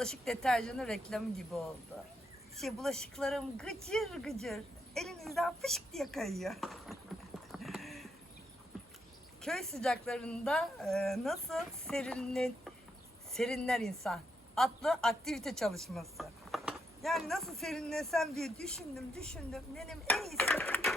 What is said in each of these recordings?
Bulaşık deterjanı reklamı gibi oldu. Şey bulaşıklarım gıcır gıcır. Elinizden fışk diye kayıyor. Köy sıcaklarında e, nasıl serinlen, serinler insan? Atlı aktivite çalışması. Yani nasıl serinlesem diye düşündüm düşündüm. Dedim en iyisi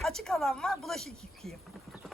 açık alan var bulaşık yıkayayım.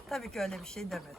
Tabii ki öyle bir şey demedim.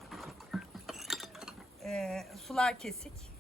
E, sular kesik.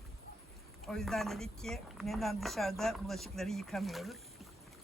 O yüzden dedik ki neden dışarıda bulaşıkları yıkamıyoruz?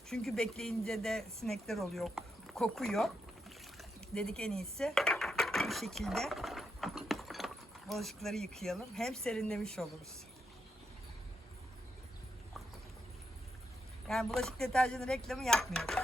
Çünkü bekleyince de sinekler oluyor, kokuyor. Dedik en iyisi bu şekilde bulaşıkları yıkayalım. Hem serinlemiş oluruz. Yani bulaşık deterjanı reklamı yapmıyoruz.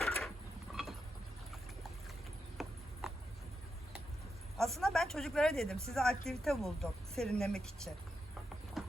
Aslında ben çocuklara dedim size aktivite buldum serinlemek için.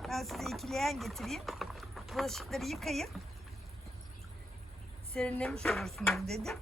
Ben size ikileyen getireyim. Bulaşıkları yıkayın. Serinlemiş olursunuz dedim.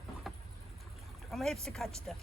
Ama hepsi kaçtı.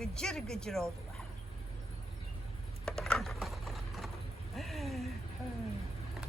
Gıcır gıcır oldular.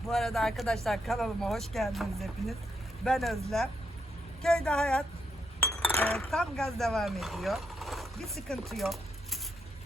Bu arada arkadaşlar kanalıma hoş geldiniz hepiniz. Ben Özlem. Köyde hayat e, tam gaz devam ediyor. Bir sıkıntı yok.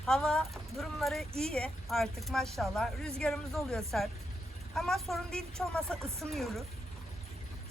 Hava durumları iyi artık maşallah. Rüzgarımız oluyor sert. Ama sorun değil hiç olmazsa ısınıyoruz.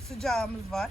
Sıcağımız var.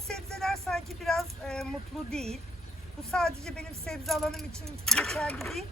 Sebzeler sanki biraz e, mutlu değil. Bu sadece benim sebze alanım için geçerli değil.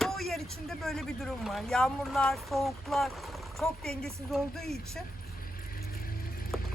Çoğu yer içinde böyle bir durum var. Yağmurlar, soğuklar çok dengesiz olduğu için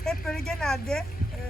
hep böyle genelde e,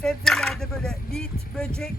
sebzelerde böyle bit, böcek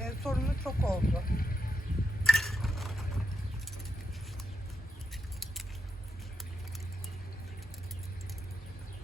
e, sorunu çok oldu.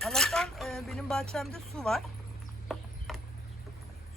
Allah'tan e, benim bahçemde su var.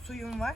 Suyum var.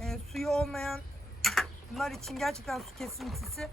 E, suyu olmayanlar için gerçekten su kesintisi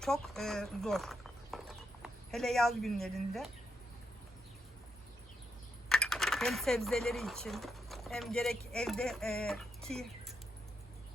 çok e, zor. Hele yaz günlerinde. Hem sebzeleri için hem gerek evde e, ki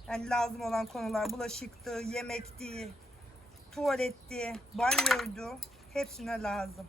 yani lazım olan konular bulaşıktı, yemekti, tuvaletti, banyoydu. Hepsine lazım.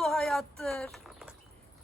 Su hayattır.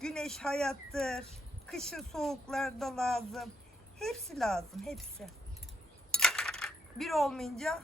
Güneş hayattır. Kışın soğuklarda lazım. Hepsi lazım, hepsi. Bir olmayınca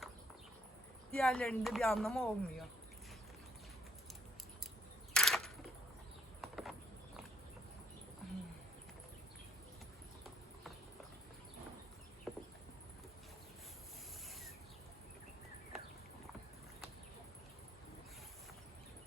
diğerlerinde bir anlamı olmuyor.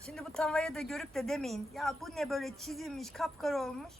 Şimdi bu tavaya da görüp de demeyin ya bu ne böyle çizilmiş kapkara olmuş.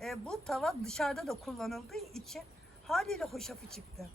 E, bu tava dışarıda da kullanıldığı için haliyle hoşafı çıktı.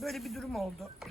Böyle bir durum oldu.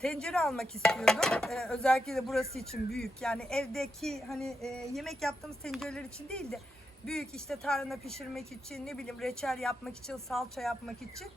Tencere almak istiyordum. E, özellikle de burası için büyük. Yani evdeki hani e, yemek yaptığımız tencereler için değil de büyük işte tarhana pişirmek için ne bileyim reçel yapmak için salça yapmak için.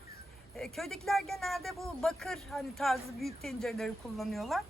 E, köydekiler genelde bu bakır hani tarzı büyük tencereleri kullanıyorlar.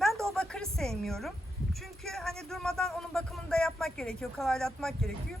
Ben de o bakırı sevmiyorum. Çünkü hani durmadan onun bakımını da yapmak gerekiyor, kolaylatmak gerekiyor.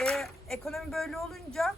E, ekonomi böyle olunca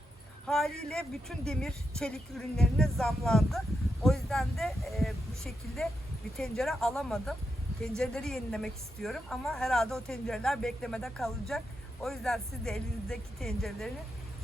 haliyle bütün demir, çelik ürünlerine zamlandı. O yüzden de e, bu şekilde bir tencere alamadım. Tencereleri yenilemek istiyorum ama herhalde o tencereler beklemede kalacak. O yüzden siz de elinizdeki tencerelerin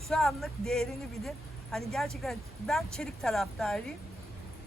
şu anlık değerini bilin. Hani gerçekten ben çelik taraftarıyım.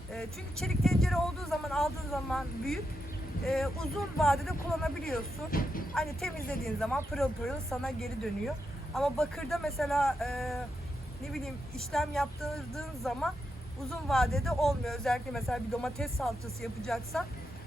E, çünkü çelik tencere olduğu zaman aldığın zaman büyük e, uzun vadede kullanabiliyorsun. Hani temizlediğin zaman pırıl pırıl sana geri dönüyor. Ama bakırda mesela e, ne bileyim işlem yaptırdığın zaman uzun vadede olmuyor. Özellikle mesela bir domates salçası yapacaksan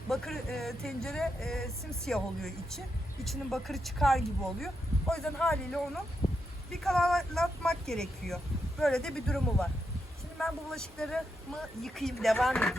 bakır e, tencere e, simsiyah oluyor içi. İçinin bakırı çıkar gibi oluyor. O yüzden haliyle onu bir kalanlatmak gerekiyor. Böyle de bir durumu var. Şimdi ben bu bulaşıklarımı yıkayayım, devam edeyim.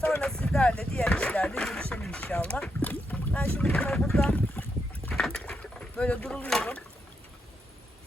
Sonra sizlerle diğer işlerde görüşelim inşallah. Ben şimdi burada böyle duruluyorum.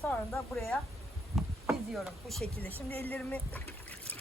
Sonra da buraya diziyorum bu şekilde. Şimdi ellerimi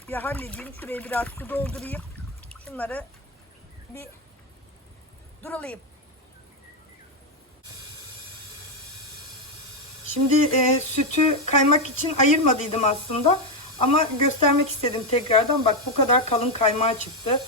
bir halledeyim. Şuraya biraz su doldurayım. Şunları bir durulayım. Şimdi e, sütü kaymak için ayırmadıydım aslında. Ama göstermek istedim tekrardan. Bak bu kadar kalın kaymağı çıktı.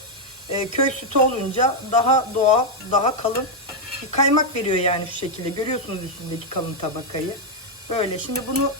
E, köy sütü olunca daha doğal, daha kalın bir kaymak veriyor yani şu şekilde. Görüyorsunuz üstündeki kalın tabakayı. Böyle. Şimdi bunu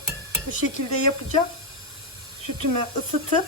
bu şekilde yapacağım. Sütümü ısıtıp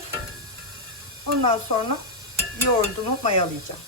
ondan sonra yoğurdumu mayalayacağım.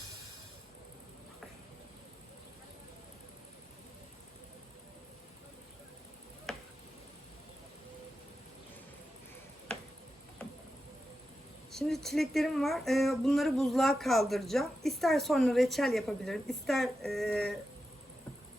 Şimdi çileklerim var. Ee, bunları buzluğa kaldıracağım. İster sonra reçel yapabilirim. ister e,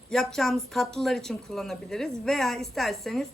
yapacağımız tatlılar için kullanabiliriz. Veya isterseniz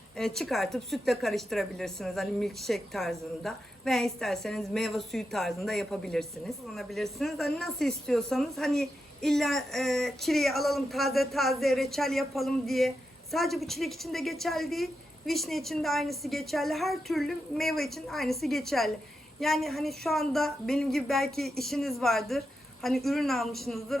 e, çıkartıp sütle karıştırabilirsiniz. Hani milkshake tarzında. Veya isterseniz meyve suyu tarzında yapabilirsiniz. Kullanabilirsiniz. Hani nasıl istiyorsanız hani illa e, çileği alalım taze taze reçel yapalım diye. Sadece bu çilek için de geçerli değil. Vişne için de aynısı geçerli. Her türlü meyve için aynısı geçerli. Yani hani şu anda benim gibi belki işiniz vardır. Hani ürün almışsınızdır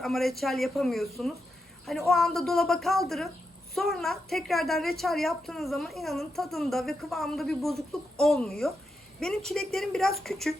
ama reçel yapamıyorsunuz. Hani o anda dolaba kaldırın. Sonra tekrardan reçel yaptığınız zaman inanın tadında ve kıvamında bir bozukluk olmuyor. Benim çileklerim biraz küçük.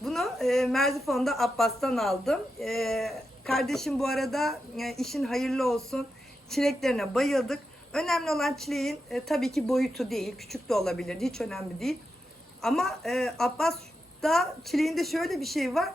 Bunu e, Merzifon'da Abbas'tan aldım. E, kardeşim bu arada e, işin hayırlı olsun. Çileklerine bayıldık. Önemli olan çileğin e, tabii ki boyutu değil. Küçük de olabilirdi. Hiç önemli değil. Ama e, Abbas'ta çileğinde şöyle bir şey var.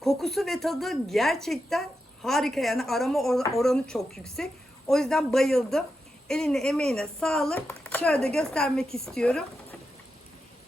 Kokusu ve tadı gerçekten harika. Yani arama or- oranı çok yüksek. O yüzden bayıldım. Eline emeğine sağlık. Şöyle de göstermek istiyorum.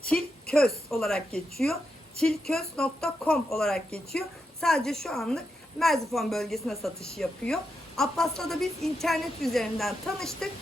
Çilköz olarak geçiyor. Çilköz.com olarak geçiyor. Sadece şu anlık Merzifon bölgesine satış yapıyor. Abbas'la da biz internet üzerinden tanıştık.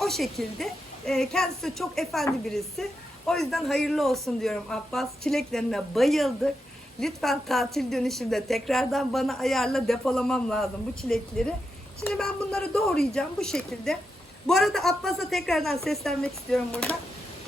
O şekilde e, kendisi çok efendi birisi. O yüzden hayırlı olsun diyorum Abbas. Çileklerine bayıldık. Lütfen tatil dönüşümde tekrardan bana ayarla depolamam lazım bu çilekleri. Şimdi ben bunları doğrayacağım bu şekilde. Bu arada Abbas'a tekrardan seslenmek istiyorum burada.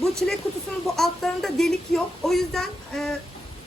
Bu çilek kutusunun bu altlarında delik yok. O yüzden e,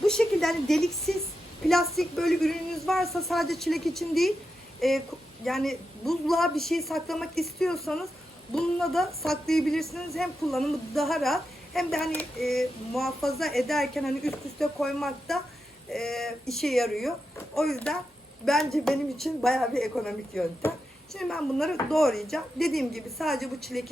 bu şekilde hani deliksiz plastik böyle ürününüz varsa sadece çilek için değil e, yani buzluğa bir şey saklamak istiyorsanız bununla da saklayabilirsiniz. Hem kullanımı daha rahat hem de hani e, muhafaza ederken hani üst üste koymakta e, işe yarıyor. O yüzden bence benim için bayağı bir ekonomik yöntem. Şimdi ben bunları doğrayacağım. Dediğim gibi sadece bu çilek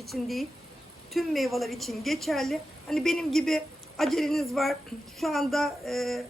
için değil tüm meyveler için geçerli. Hani benim gibi aceleniz var. Şu anda e,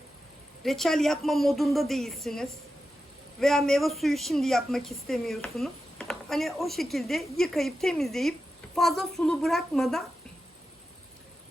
reçel yapma modunda değilsiniz. Veya meyve suyu şimdi yapmak istemiyorsunuz. Hani o şekilde yıkayıp temizleyip fazla sulu bırakmadan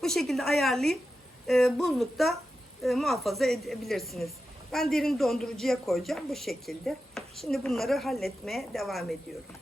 bu şekilde ayarlayıp e, buzlukta e, muhafaza edebilirsiniz. Ben derin dondurucuya koyacağım bu şekilde. Şimdi bunları halletmeye devam ediyorum.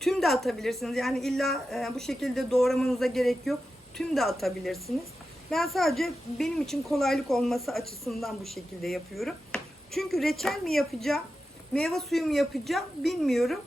Tüm de atabilirsiniz. Yani illa e, bu şekilde doğramanıza gerek yok. Tüm de atabilirsiniz. Ben sadece benim için kolaylık olması açısından bu şekilde yapıyorum. Çünkü reçel mi yapacağım, meyve suyu mu yapacağım bilmiyorum.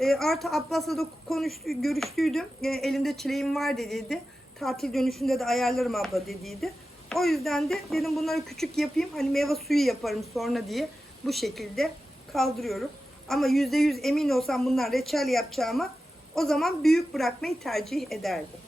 E, artı Abbas'la da konuştu, görüştüydüm. E, elimde çileğim var dediydi. Tatil dönüşünde de ayarlarım abla dediydi. O yüzden de dedim bunları küçük yapayım. Hani meyve suyu yaparım sonra diye bu şekilde kaldırıyorum. Ama %100 emin olsam bundan reçel yapacağıma o zaman büyük bırakmayı tercih ederdim.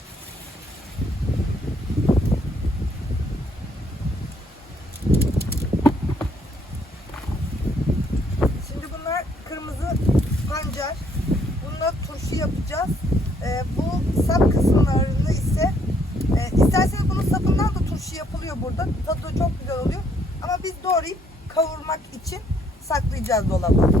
Saklayacağız dolaba.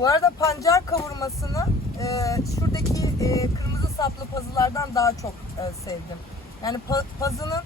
Bu arada pancar kavurmasını e, şuradaki e, kırmızı saplı pazılardan daha çok e, sevdim. Yani pa- pazının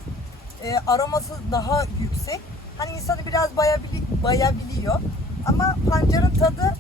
e, aroması daha yüksek. Hani insanı biraz bayabili- bayabiliyor. Ama pancarın tadı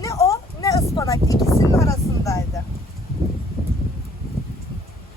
ne o ne ıspanak ikisinin arasındaydı.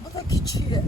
Bu da küçüğü.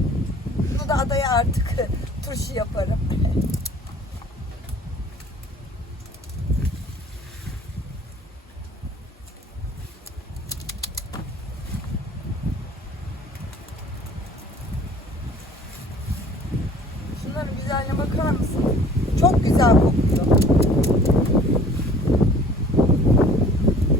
Bunu da adaya artık turşu yaparım.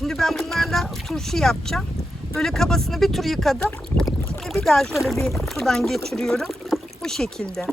Şimdi ben bunlarla turşu yapacağım. Böyle kabasını bir tur yıkadım. Şimdi bir daha şöyle bir sudan geçiriyorum. Bu şekilde.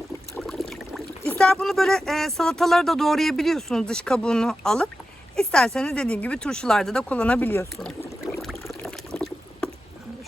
İster bunu böyle e, salataları da doğrayabiliyorsunuz dış kabuğunu alıp. İsterseniz dediğim gibi turşularda da kullanabiliyorsunuz.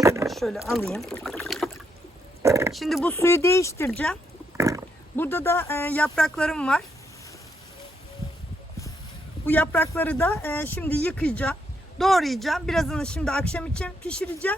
Şunu şöyle alayım. Şimdi bu suyu değiştireceğim. Burada da e, yapraklarım var. Bu yaprakları da e, şimdi yıkayacağım. Doğrayacağım. Birazını şimdi akşam için pişireceğim.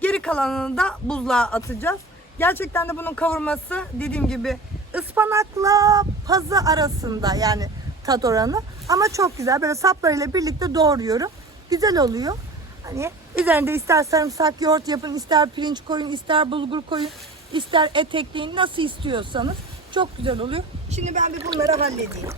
Geri kalanını da buzluğa atacağız. Gerçekten de bunun kavurması dediğim gibi ıspanakla pazı arasında yani tat oranı. Ama çok güzel. Böyle saplarıyla birlikte doğruyorum. Güzel oluyor. Hani üzerinde ister sarımsak yoğurt yapın, ister pirinç koyun, ister bulgur koyun, ister et ekleyin. Nasıl istiyorsanız çok güzel oluyor. Şimdi ben bir bunları halledeyim.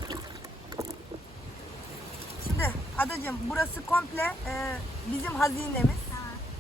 Adacığım burası komple e, bizim hazinemiz.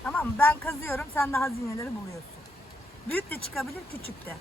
Tamam mı? Ben kazıyorum sen de hazineleri buluyorsun. Büyük de çıkabilir küçük de.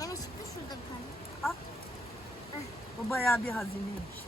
Benim çıktı şurada bir tane. Al. Bu bayağı bir hazineymiş.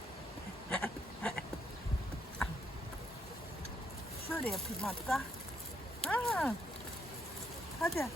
Şöyle yapayım hatta. Ha. Hadi.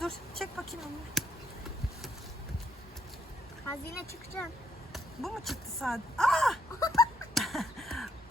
Dur çek bakayım onu. Hazine çıkacak. Bu mu çıktı sadece? Aa!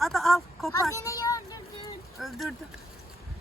Ada al kopar. Hazineyi öldürdün. Öldürdü.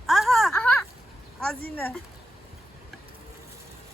Aha! Aha. Hazine.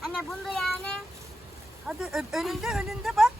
Anne bunda yani Hadi ö- önünde önünde bak.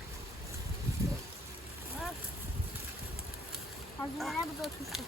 hazineler burada otursun.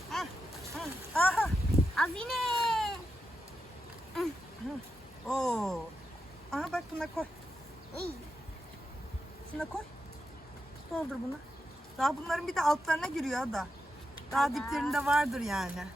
Hı, Aha. Hazine. Oo. Aha bak buna koy. İyi arasına koy. Doldur bunu. Daha bunların bir de altlarına giriyor da. Daha Ana. diplerinde vardır yani.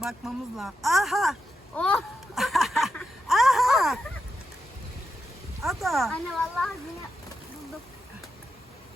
Bakmamız lazım. Aha! Oh! Aha! Ada! Anne vallahi yine buldum.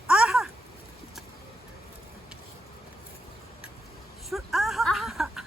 Aha! Şu aha! aha.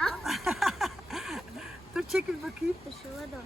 Ah! Dur çekil bakayım. Şurada.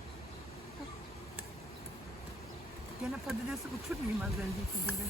Gene patatesi uçurmayayım az önceki gibi.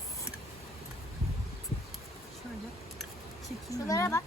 Şöyle çekeyim. Şuralara bak.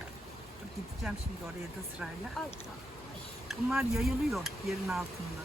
Dur, Gideceğim şimdi oraya da sırayla. Al. Bunlar yayılıyor yerin altında.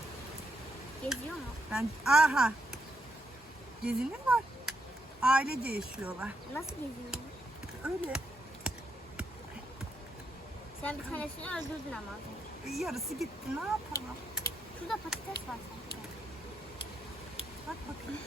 Geziyor mu? Ben aha. Gezinir var. Ailece yaşıyorlar. Nasıl geziyor? Öyle. Sen bir tanesini öldürdün ama. E, Yarısı gitti. Ne yapalım? Şurada patates var sanki. Bak bakayım.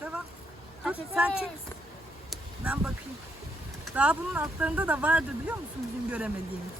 Devam. Dur, sen çek. Ben bakayım. Daha bunun altlarında da vardır biliyor musun bizim göremediğimiz.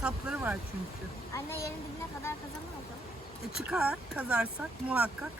Sapları var çünkü. Anne yerin dibine kadar kazanır zaman. E çıkar kazarsak muhakkak.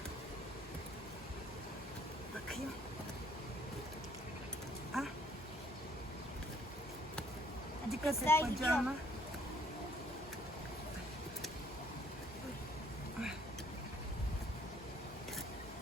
Bakayım. Ah. Dikkat et Sesler gidiyor. bacağına.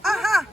Aha!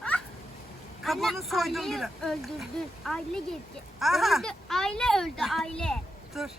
Kabuğunu Anne, soydum aileyi biraz. öldürdün. Aile geldi. Aha. Öldü. Aile öldü aile. Dur.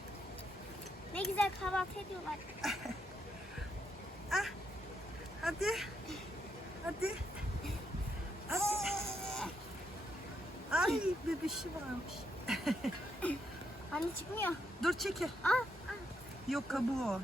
Ne güzel kahvaltı ediyorlar. Ah. Hadi. Hadi. Hadi. Ay bebişi varmış. Anne çıkmıyor. Dur çekil. Aa, aa, Yok kabuğu.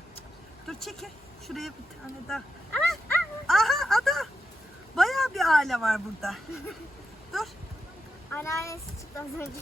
Dur çekil. Şuraya bir tane daha. aa, aa. Aha ada. Bayağı bir aile var burada. Dur. Anneannesi çıktı az önce.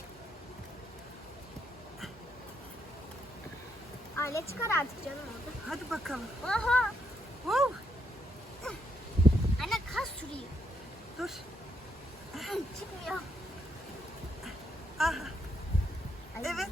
Aile çıkar artık canım orada. Hadi bakalım. Oha. Wow. Anne kas sürüyor. Dur. Çıkmıyor. Aha. Ay. Evet.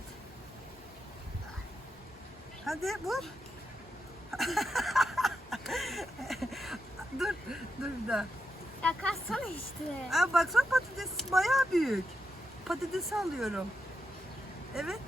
Hadi vur. dur. Dur bir daha. Ya kassana işte. Aa, baksana patates bayağı büyük. Patatesi alıyorum. Evet.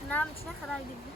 Tırnağım içine kadar girdi.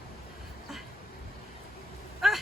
Ah,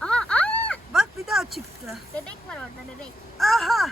Aha aa! bak bir daha çıktı. Bebek var orada bebek. Aha.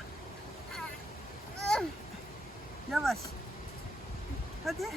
Yavaş. Hadi.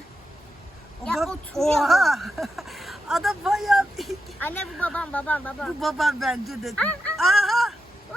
O Ya oturuyor. Oha. Ada bayağı büyük. Anne bu babam babam babam. Bu babam bence de. Ah, Aha. Ada. Aa!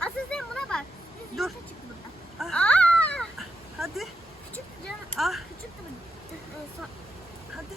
Asıl sen buna bak. Düz Dur. yumurta çıktı burada. Ah. Aa! Hadi. Küçüktü canım. Ah. Küçüktü bu. En son. Hadi.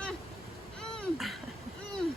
Hmm. Hmm.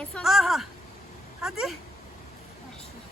En son Aha. Hadi. Ver şunu.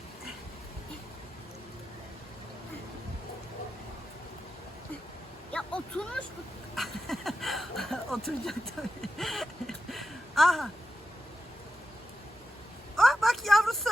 Ya oturmuş bu. Oturacak tabii. Aha. Aa bak yavrusu.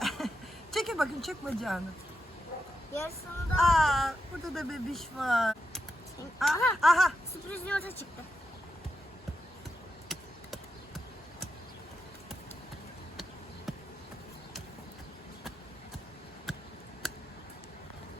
Çekil bakayım çek bacağını. Yarısını da Aa burada da bebiş var. Aha. Aha. sürpriz yumurta çıktı.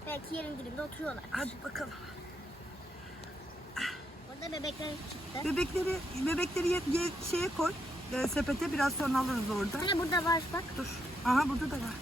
Belki yerin dibinde oturuyorlar. Hadi bakalım. Burada bebekler çıktı. Bebekleri bebekleri ye, ye- şeye koy. e, sepete biraz sonra alırız orada. Hani burada var bak. Dur. Aha burada da var.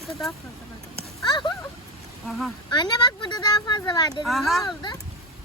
Burada daha fazla var. Ah! Aha. Anne bak burada daha fazla var dedim. Aha. Ne oldu?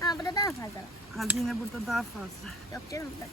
Ha burada daha fazla var. Hazine burada daha fazla. Yok canım burada.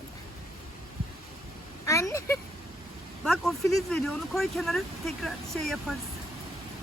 Anne Bak o filiz veriyor. Onu koy kenara tekrar şey yaparız.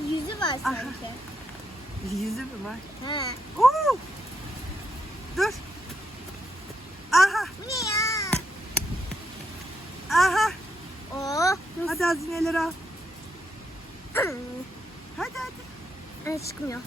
yüzü var Aha. sanki. Yüzü mü var? He. Oo! Dur. Aha. Bu ne ya? Aha. Al. Hadi hadi. Ay çıkmıyor.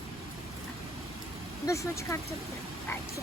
Dur şunu çıkartabilirim belki.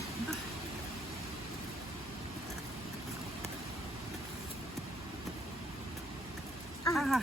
Aha.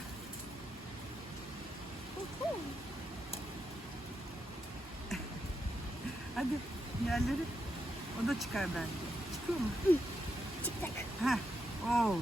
Hadi diğerleri. O da çıkar bence. Çıkıyor mu? Çıktık. Heh. Oo.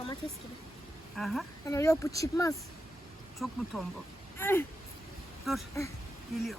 Domates gibi. Hani yok bu çıkmaz. Çok mu tombul? Dur. Geliyor.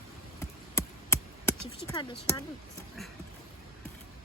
Çiftçi kardeş yardım et.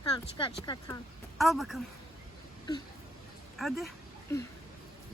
Tamam çıkar çıkar tamam. Al bakalım. Hadi.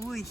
Uy.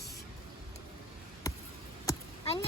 Anne.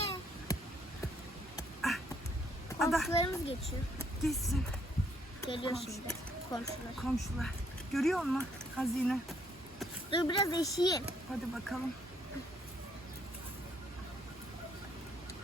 Ada Komşularımız geçiyor. gitsin Geliyor şimdi. Komşular. komşular. Görüyor musun hazine? Dur biraz eşiğim. Hadi bakalım.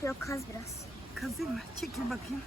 Yok kaz biraz. Kazayım mı? Çekil bakayım.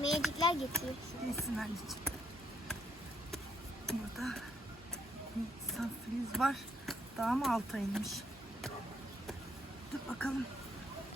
Meyecikler geçiyor. Geçsin anneciğim. Burada bir safriz var. Daha mı alta inmiş? Dur bakalım.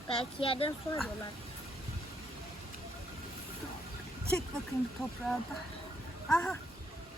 Belki yerden su alıyorlar. Çek bakayım toprağa da. Aha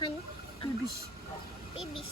Hani? bebiş. Bebiş.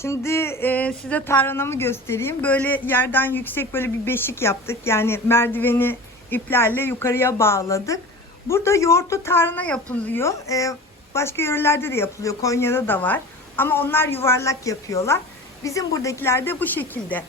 Şimdi e, size tarhanamı göstereyim. Böyle yerden yüksek böyle bir beşik yaptık. Yani merdiveni iplerle yukarıya bağladık. Burada yoğurtlu tarhana yapılıyor. E, başka yörelerde de yapılıyor. Konya'da da var. Ama onlar yuvarlak yapıyorlar. Bizim buradakiler de bu şekilde.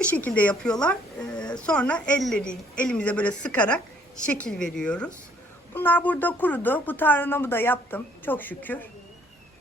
Bu şekilde yapıyorlar. E, sonra elleri elimize böyle sıkarak şekil veriyoruz. Bunlar burada kurudu. Bu tarhanamı da yaptım. Çok şükür.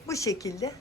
Bu şekilde.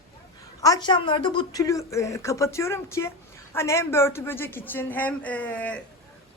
Akşamları da bu tülü e, kapatıyorum ki hani hem börtü böcek için hem e,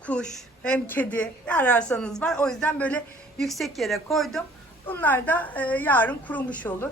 kuş hem kedi ne ararsanız var. O yüzden böyle yüksek yere koydum. Bunlar da e, yarın kurumuş olur.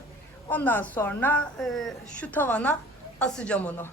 Ondan sonra e, şu tavana asacağım onu.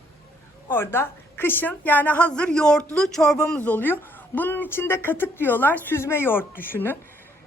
Orada kışın yani hazır yoğurtlu çorbamız oluyor. Bunun içinde katık diyorlar. Süzme yoğurt düşünün.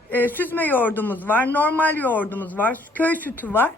E, süzme yoğurdumuz var. Normal yoğurdumuz var. Köy sütü var.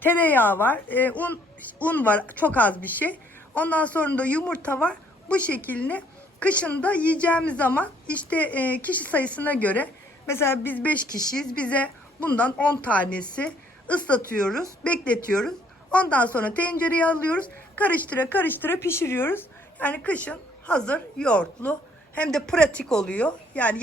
Tereyağı var. e, un un var. Çok az bir şey. Ondan sonra da yumurta var. Bu şekilde kışın da yiyeceğimiz zaman işte e, kişi sayısına göre mesela biz 5 kişiyiz. Bize bundan 10 tanesi ıslatıyoruz, bekletiyoruz. Ondan sonra tencereye alıyoruz. Karıştıra karıştıra pişiriyoruz. Yani kışın hazır yoğurtlu hem de pratik oluyor. Yani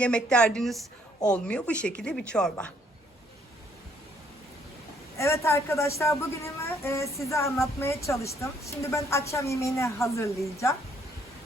yemek derdiniz olmuyor. Bu şekilde bir çorba. Evet arkadaşlar bugünümü e, size anlatmaya çalıştım. Şimdi ben akşam yemeğini hazırlayacağım.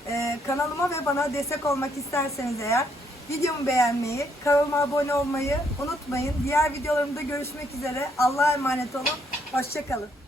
E, kanalıma ve bana destek olmak isterseniz eğer videomu beğenmeyi, kanalıma abone olmayı unutmayın. Diğer videolarımda görüşmek üzere. Allah'a emanet olun. Hoşçakalın.